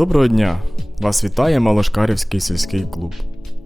Доброго дня! Вас вітає Малошкарівський сільський клуб.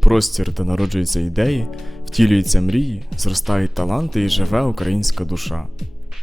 Простір, де народжуються ідеї, втілюються мрії, зростають таланти і живе українська душа.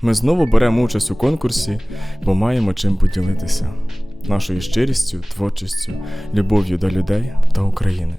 Ми знову беремо участь у конкурсі, бо маємо чим поділитися нашою щирістю, творчістю, любов'ю до людей та України.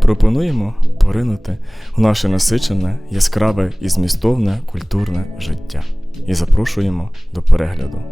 Пропонуємо поринути у наше насичене, яскраве і змістовне культурне життя. І запрошуємо до перегляду.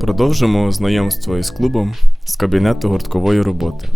Продовжимо знайомство із клубом з кабінету гурткової роботи,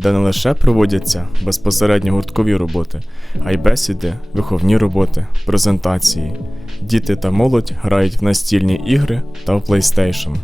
де не лише проводяться безпосередньо гурткові роботи, а й бесіди, виховні роботи, презентації. Діти та молодь грають в настільні ігри та в PlayStation.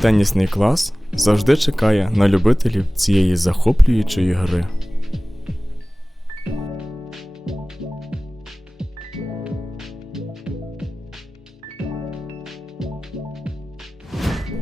Тенісний клас завжди чекає на любителів цієї захоплюючої гри.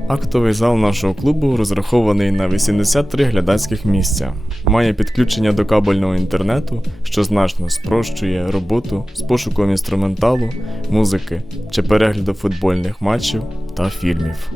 Актовий зал нашого клубу розрахований на 83 глядацьких місця. Має підключення до кабельного інтернету, що значно спрощує роботу з пошуком інструменталу, музики чи перегляду футбольних матчів та фільмів.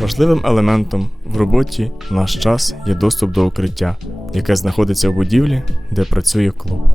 Важливим елементом в роботі в наш час є доступ до укриття, яке знаходиться в будівлі, де працює клуб.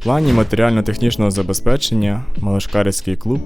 В плані матеріально-технічного забезпечення Малашкарицький клуб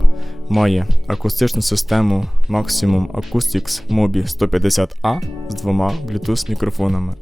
має акустичну систему Maximum Acoustics Mobi 150A з двома Bluetooth мікрофонами,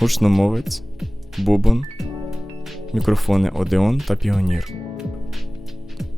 гучномовець, бубон, мікрофони Odeon та Pioneer,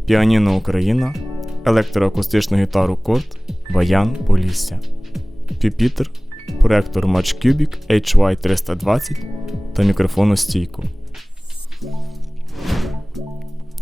Піаніно Україна, електроакустичну гітару Корт, Баян Полісся, Пюпітер, проектор Match Cubic HY320 та мікрофону стійку.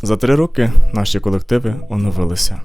За три роки наші колективи оновилися.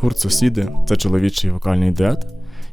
Гурт Сусіди це чоловічий вокальний дует,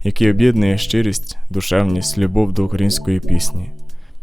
який об'єднує щирість, душевність, любов до української пісні.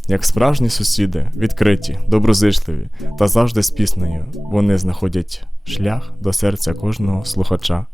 Як справжні сусіди, відкриті, доброзичливі та завжди з піснею, вони знаходять шлях до серця кожного слухача.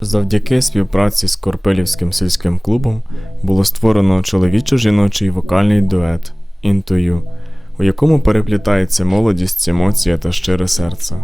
Завдяки співпраці з Корпелівським сільським клубом було створено чоловічо-жіночий вокальний дует Інтую, у якому переплітається молодість, емоція та щире серце.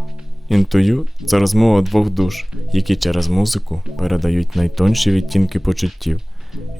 Інтую це розмова двох душ, які через музику передають найтонші відтінки почуттів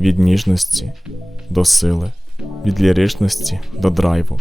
від ніжності до сили, від ліричності до драйву.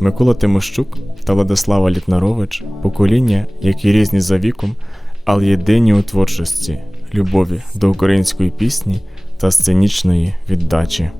Микола Тимощук та Владислава Літнарович покоління, які різні за віком, але єдині у творчості, любові до української пісні та сценічної віддачі.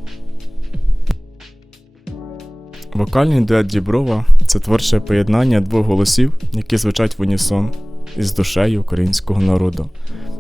Вокальний дует Діброва це творче поєднання двох голосів, які звучать в унісон із душею українського народу.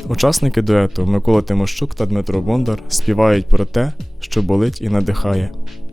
Учасники дуету Микола Тимощук та Дмитро Бондар співають про те, що болить і надихає,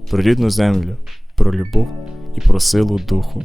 про рідну землю, про любов і про силу духу.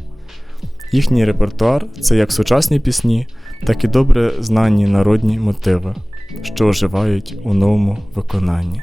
Їхній репертуар це як сучасні пісні, так і добре знані народні мотиви, що оживають у новому виконанні.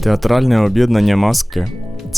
Театральне об'єднання маски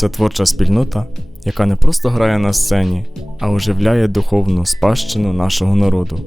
це творча спільнота, яка не просто грає на сцені, а оживляє духовну спадщину нашого народу.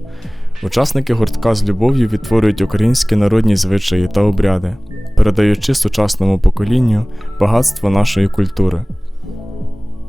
Учасники гуртка з любов'ю відтворюють українські народні звичаї та обряди, передаючи сучасному поколінню багатство нашої культури.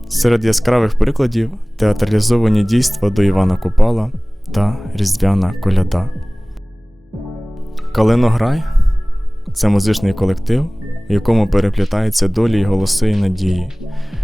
Серед яскравих прикладів театралізовані дійства до Івана Купала та Різдвяна коляда. Калинограй це музичний колектив, в якому переплітаються долі й голоси і надії.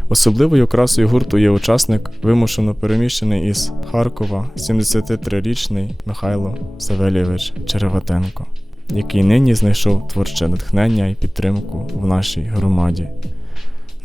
Особливою окрасою гурту є учасник, вимушено переміщений із Харкова 73-річний Михайло Савельєвич Череватенко, який нині знайшов творче натхнення і підтримку в нашій громаді.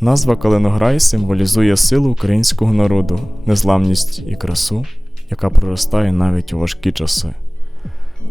Назва Калинограй символізує силу українського народу, незламність і красу, яка проростає навіть у важкі часи.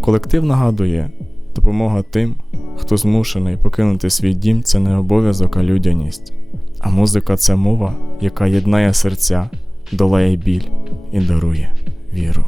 Колектив нагадує, допомога тим, хто змушений покинути свій дім це не обов'язок, а людяність. А музика це мова, яка єднає серця, долає біль і дарує віру.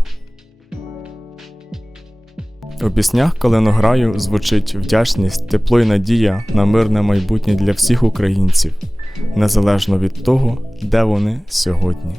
У піснях Калинограю звучить вдячність, тепло і надія на мирне майбутнє для всіх українців, незалежно від того, де вони сьогодні.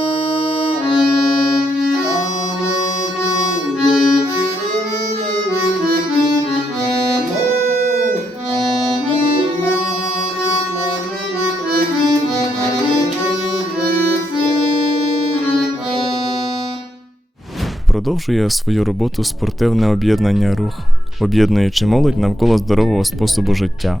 Продовжує свою роботу спортивне об'єднання рух, об'єднуючи молодь навколо здорового способу життя.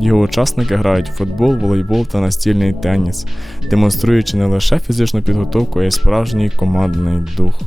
Його учасники грають в футбол, волейбол та настільний теніс, демонструючи не лише фізичну підготовку, а й справжній командний дух.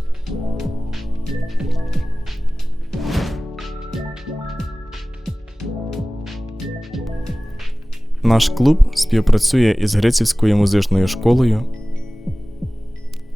Наш клуб співпрацює із Грицівською музичною школою,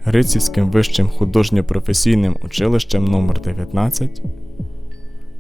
Грицівським вищим художньо-професійним училищем номер 19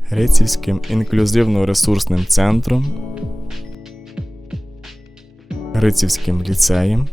Грицівським інклюзивно-ресурсним центром, Грицівським ліцеєм,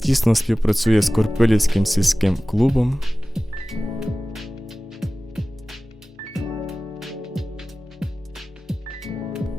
тісно співпрацює з Корпилівським сільським клубом.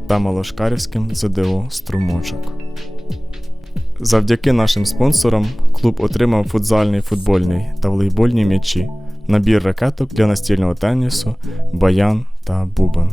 Та Малошкарівським ЗДО Струмочок. Завдяки нашим спонсорам клуб отримав футзальний, футбольний та волейбольні м'ячі, набір ракеток для настільного тенісу, баян та бубен.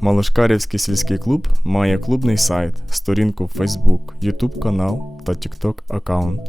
Малошкарівський сільський клуб має клубний сайт, сторінку в Facebook, YouTube канал та TikTok аккаунт,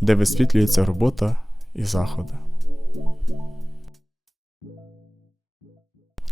де висвітлюється робота і заходи.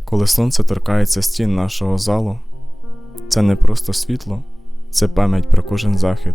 Коли сонце торкається стін нашого залу, це не просто світло, це пам'ять про кожен захід,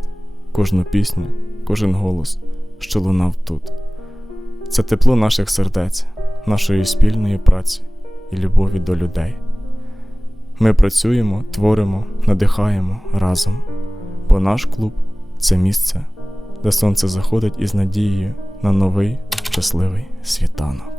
кожну пісню, кожен голос, що лунав тут. Це тепло наших сердець, нашої спільної праці і любові до людей. Ми працюємо, творимо, надихаємо разом, бо наш клуб це місце, де сонце заходить із надією на новий щасливий світанок.